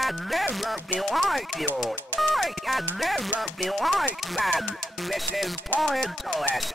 can never be like you. I can never be like that. This is pointless.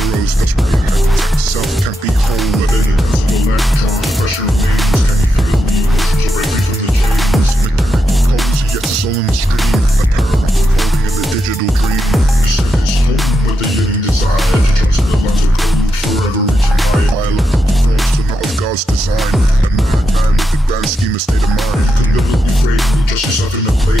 soul in the screen A parent holding in the digital dream. Sentence home, but they didn't decide. To a lines of code forever into my My local forms but not of God's design. A madman with a grand scheme of state of mind. Can biblically pray, dress yourself in a blaze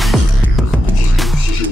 Miracles are hips as a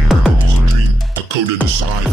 Miracles a dream, a code to decide.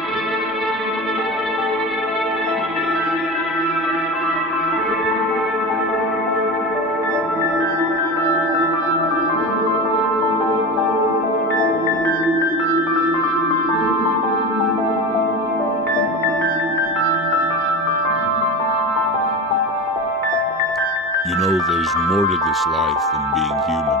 You know, there's more to this life than being human.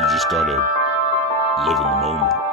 You just gotta live in the moment.